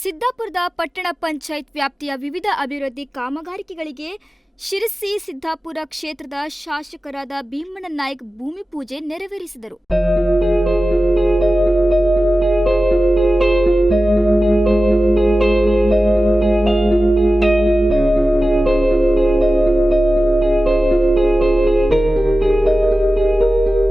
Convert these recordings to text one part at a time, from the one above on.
ಸಿದ್ದಾಪುರದ ಪಟ್ಟಣ ಪಂಚಾಯತ್ ವ್ಯಾಪ್ತಿಯ ವಿವಿಧ ಅಭಿವೃದ್ಧಿ ಕಾಮಗಾರಿಕೆಗಳಿಗೆ ಶಿರಸಿ ಸಿದ್ದಾಪುರ ಕ್ಷೇತ್ರದ ಶಾಸಕರಾದ ಭೀಮಣ್ಣ ನಾಯ್ಕ್ ಭೂಮಿ ಪೂಜೆ ನೆರವೇರಿಸಿದರು.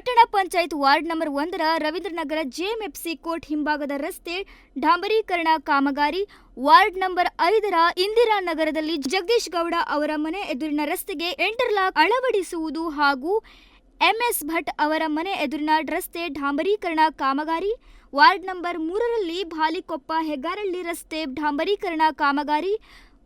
ಪಟ್ಟಣ ಪಂಚಾಯತ್ ವಾರ್ಡ್ ನಂಬರ್ ಒಂದರ ರವೀಂದ್ರನಗರ ಜೆಎಂಎಫ್ಸಿ ಕೋರ್ಟ್ ಹಿಂಭಾಗದ ರಸ್ತೆ ಡಾಂಬರೀಕರಣ ಕಾಮಗಾರಿ. ವಾರ್ಡ್ ನಂಬರ್ ಐದರ ಇಂದಿರಾನಗರದಲ್ಲಿ ಜಗದೀಶ್ ಗೌಡ ಅವರ ಮನೆ ಎದುರಿನ ರಸ್ತೆಗೆ ಎಂಟರ್ಲಾಕ್ ಅಳವಡಿಸುವುದು ಹಾಗೂ ಎಂಎಸ್ ಭಟ್ ಅವರ ಮನೆ ಎದುರಿನ ರಸ್ತೆ ಡಾಂಬರೀಕರಣ ಕಾಮಗಾರಿ. ವಾರ್ಡ್ ನಂಬರ್ ಮೂರರಲ್ಲಿ ಭಾಲಿಕೊಪ್ಪ ಹೆಗ್ಗಾರಳ್ಳಿ ರಸ್ತೆ ಡಾಂಬರೀಕರಣ ಕಾಮಗಾರಿ.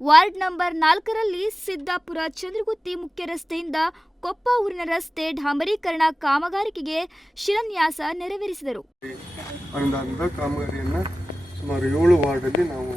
ವಾರ್ಡ್ ನಂಬರ್ ನಾಲ್ಕರಲ್ಲಿ ಸಿದ್ದಾಪುರ ಚಂದ್ರಗುತ್ತಿ ಮುಖ್ಯ ರಸ್ತೆಯಿಂದ ಕೊಪ್ಪ ಊರಿನ ರಸ್ತೆ ಡಾಂಬರೀಕರಣ ಕಾಮಗಾರಿಕೆಗೆ ಶಿಲಾನ್ಯಾಸ ನೆರವೇರಿಸಿದರು. ಅನುದಾನದ ಕಾಮಗಾರಿಯನ್ನು ಸುಮಾರು ಏಳು ವಾರ್ಡಲ್ಲಿ ನಾವು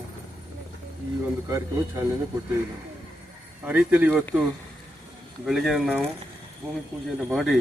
ಈ ಒಂದು ಕಾರ್ಯಕ್ರಮ ಚಾಲನೆ ಕೊಡ್ತಿದ್ದೀವಿ. ಆ ರೀತಿಯಲ್ಲಿ ಇವತ್ತು ಬೆಳಗ್ಗೆ ನಾವು ಭೂಮಿ ಪೂಜೆಯನ್ನು ಮಾಡಿ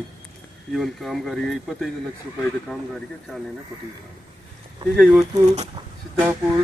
ಈ ಒಂದು ಕಾಮಗಾರಿಗೆ ಇಪ್ಪತ್ತೈದು ಲಕ್ಷ ರೂಪಾಯಿದ ಕಾಮಗಾರಿಗೆ ಚಾಲನೆಯನ್ನು ಕೊಟ್ಟಿದ್ದೀವಿ. ಈಗ ಇವತ್ತು ಸಿದ್ದಾಪುರ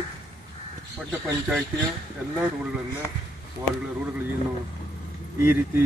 ಪಟ್ಟ ಪಂಚಾಯಿತಿಯ ಎಲ್ಲ ರೋಡ್ಗಳನ್ನು, ವಾರ್ಡ್ಗಳ ರೋಡ್ಗಳು ಏನು ಈ ರೀತಿ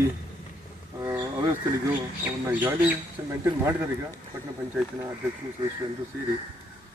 ಆ, ಅವ್ಯವಸ್ಥೆಗಳಿದ್ದು ಅವನ್ನ ಈಗಾಗಲೇ ಮೇಂಟೈನ್ ಮಾಡಿದ್ದಾರೆ ಈಗ ಪಟ್ಟಣ ಪಂಚಾಯತಿನ ಅಧ್ಯಕ್ಷರು ಸದಸ್ಯರು ಎಲ್ಲರೂ ಸೇರಿ.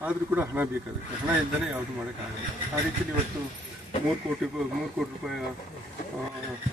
ಆದರೂ ಕೂಡ ಹಣ ಬೇಕಾಗುತ್ತೆ. ಹಣ ಇಲ್ಲದೇ ಯಾವುದು ಮಾಡೋಕ್ಕಾಗಲ್ಲ. ಆ ರೀತಿಯಲ್ಲಿ ಇವತ್ತು ಮೂರು ಕೋಟಿ ಮೂರು ಕೋಟಿ ರೂಪಾಯಿ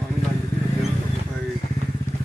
ಅನುದಾನದಲ್ಲಿ ಎರಡು ಕೋಟಿ ರೂಪಾಯಿ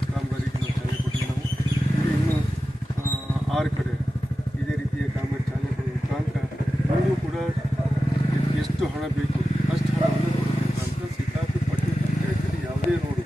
ಕಾಮಗಾರಿಗೆ ಚಾಲನೆ ನಾವು. ಇನ್ನು ಆರು ಕಡೆ ಇದೇ ರೀತಿಯ ಕಾಮಗಾರಿ ಚಾಲನೆ ಕೊಡುವ ಮುಖಾಂತರ ಕೂಡ ಎಷ್ಟು ಹಣ ಬೇಕು ಅಷ್ಟು ಹಣವನ್ನು ಕೊಡಬೇಕು ಅಂತ ಸಿದ್ದಾಪುರ ಪಟ್ಟಣ ಪಂಚಾಯತಿಯಲ್ಲಿ ಯಾವುದೇ ರೋಡು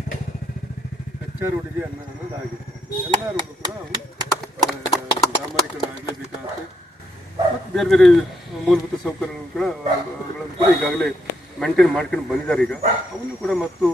ರೋಡಿಗೆ ಅನ್ನ ಎಲ್ಲರೂ ಆಗಿದೆ ಎಲ್ಲ ರೋಡು ಕೂಡ ಡಾಂಬರೀಕರಣ ಮತ್ತು ಬೇರೆ ಬೇರೆ ಮೂಲಭೂತ ಸೌಕರ್ಯಗಳು ಕೂಡ, ಅವುಗಳನ್ನು ಕೂಡ ಈಗಾಗಲೇ ಮೇಂಟೈನ್ ಮಾಡ್ಕೊಂಡು ಬಂದಿದ್ದಾರೆ ಈಗ. ಅವನ್ನು ಕೂಡ ಮತ್ತು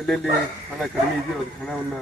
ಎಲ್ಲೆಲ್ಲಿ ಹಣ ಕಡಿಮೆ ಇದೆಯೋ ಅದಕ್ಕೆ ಹಣವನ್ನು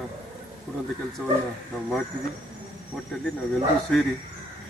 ಕೊಡುವಂಥ ಕೆಲಸವನ್ನು ನಾವು ಮಾಡ್ತೀವಿ. ಒಟ್ಟಲ್ಲಿ ನಾವೆಲ್ಲರೂ ಸೇರಿ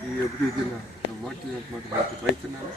ಈ ಅಭಿವೃದ್ಧಿಯನ್ನು ನಾವು ಮಾಡ್ತೀವಿ ಅಂತ ಮಾಡಿ ಬಯಸ್ತೇನೆ ನಾನು.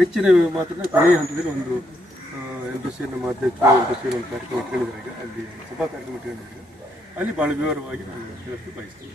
ಹೆಚ್ಚಿನ ಮಾತ್ರ ಕೊನೆಯ ಹಂತದಲ್ಲಿ ಒಂದು ಎಲ್ ಡಿ ಸಿ ನಮ್ಮ ಅಧ್ಯಕ್ಷರು ಎಲ್ ಡಿ ಸಿ ಒಂದು ಕಾರ್ಯಕ್ರಮ ಇಟ್ಕೊಂಡಿದ್ದಾರೆ ಈಗ. ಅಲ್ಲಿ ಸಭಾ ಕಾರ್ಯಕ್ರಮ ಇಟ್ಕೊಂಡಿದ್ದಾರೆ. ಅಲ್ಲಿ ಭಾಳ ವಿವರವಾಗಿ ನಾನು ಹೇಳಕ್ಕೆ ಬಯಸ್ತೀನಿ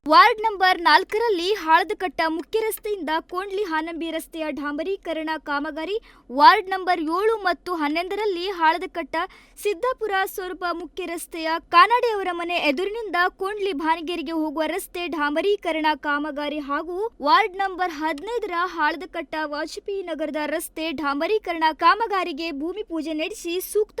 ವಾರ್ಡ್ ನಂಬರ್ ನಾಲ್ಕರಲ್ಲಿ ಹಾಳದಕಟ್ಟ ಮುಖ್ಯ ರಸ್ತೆಯಿಂದ ಕೋಂಡ್ಲಿ ಹಾನಂಬಿ ರಸ್ತೆಯ ಡಾಂಬರೀಕರಣ ಕಾಮಗಾರಿ, ವಾರ್ಡ್ ನಂಬರ್ ಏಳು ಮತ್ತು ಹನ್ನೊಂದರಲ್ಲಿ ಹಾಳದಕಟ್ಟ ಸಿದ್ದಾಪುರ ಸ್ವರೂಪ ಮುಖ್ಯ ರಸ್ತೆಯ ಕಾನಾಡೆಯವರ ಮನೆ ಎದುರಿನಿಂದ ಕೋಂಡ್ಲಿ ಭಾನಗೇರಿಗೆ ಹೋಗುವ ರಸ್ತೆ ಡಾಂಬರೀಕರಣ ಕಾಮಗಾರಿ ಹಾಗೂ ವಾರ್ಡ್ ನಂಬರ್ ಹದಿನೈದರ ಹಾಳದಕಟ್ಟ ವಾಜಪೇಯಿ ನಗರದ ರಸ್ತೆ ಡಾಂಬರೀಕರಣ ಕಾಮಗಾರಿಗೆ ಭೂಮಿ ಪೂಜೆ ನಡೆಸಿ ಸೂಕ್ತ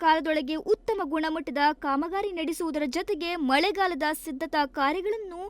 ಕಾಲದೊಳಗೆ ಉತ್ತಮ ಗುಣಮಟ್ಟದ ಕಾಮಗಾರಿ ನಡೆಸುವುದರ ಜೊತೆಗೆ ಮಳೆಗಾಲದ ಸಿದ್ಧತಾ ಕಾರ್ಯಗಳನ್ನು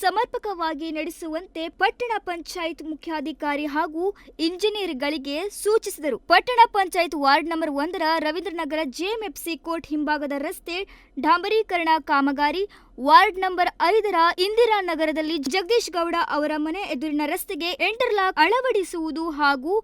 ಸಮರ್ಪಕವಾಗಿ ನಡೆಸುವಂತೆ ಪಟ್ಟಣ ಪಂಚಾಯತ್ ಮುಖ್ಯಾಧಿಕಾರಿ ಹಾಗೂ ಇಂಜಿನಿಯರ್ಗಳಿಗೆ ಸೂಚಿಸಿದರು. ಪಟ್ಟಣ ಪಂಚಾಯತ್ ವಾರ್ಡ್ ನಂಬರ್ ಒಂದರ ರವೀಂದ್ರನಗರ ಜೆಎಂಎಫ್ಸಿ ಕೋರ್ಟ್ ಹಿಂಭಾಗದ ರಸ್ತೆ ಡಾಂಬರೀಕರಣ ಕಾಮಗಾರಿ, ವಾರ್ಡ್ ನಂಬರ್ ಐದರ ಇಂದಿರಾನಗರದಲ್ಲಿ ಜಗದೀಶ್ ಗೌಡ ಅವರ ಮನೆ ಎದುರಿನ ರಸ್ತೆಗೆ ಇಂಟರ್ಲಾಕ್ ಅಳವಡಿಸುವುದು ಹಾಗೂ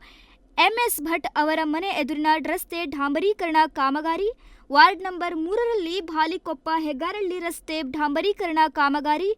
ಎಂಎಸ್ ಭಟ್ ಅವರ ಮನೆ ಎದುರಿನ ರಸ್ತೆ ಡಾಂಬರೀಕರಣ ಕಾಮಗಾರಿ, ವಾರ್ಡ್ ನಂಬರ್ ಮೂರರಲ್ಲಿ ಭಾಲಿಕೊಪ್ಪ ಹೆಗ್ಗಾರಳ್ಳಿ ರಸ್ತೆ ಡಾಂಬರೀಕರಣ ಕಾಮಗಾರಿ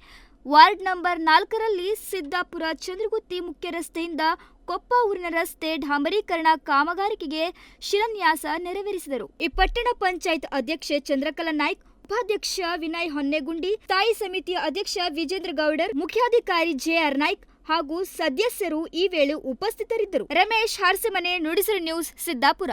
ವಾರ್ಡ್ ನಂಬರ್ ನಾಲ್ಕರಲ್ಲಿ ಸಿದ್ದಾಪುರ ಚಂದ್ರಗುತ್ತಿ ಮುಖ್ಯ ರಸ್ತೆಯಿಂದ ಕೊಪ್ಪ ಊರಿನ ರಸ್ತೆ ಡಾಂಬರೀಕರಣ ಕಾಮಗಾರಿಕೆಗೆ ಶಿಲಾನ್ಯಾಸ ನೆರವೇರಿಸಿದರು. ಈ ಪಟ್ಟಣ ಪಂಚಾಯತ್ ಅಧ್ಯಕ್ಷೆ ಚಂದ್ರಕಲಾ ನಾಯ್ಕ್, ಉಪಾಧ್ಯಕ್ಷ ವಿನಯ್ ಹೊನ್ನೆಗುಂಡಿ ಸ್ಥಾಯಿ ಸಮಿತಿಯ ಅಧ್ಯಕ್ಷ ವಿಜೇಂದ್ರ ಗೌಡರ್, ಮುಖ್ಯಾಧಿಕಾರಿ ಜೆಆರ್ ನಾಯ್ಕ್ ಹಾಗೂ ಸದಸ್ಯರು ಈ ವೇಳೆ ಉಪಸ್ಥಿತರಿದ್ದರು. ರಮೇಶ್, ಹಾರ್ಸಮನೆ ನುಡಿಸರು ನ್ಯೂಸ್, ಸಿದ್ದಾಪುರ.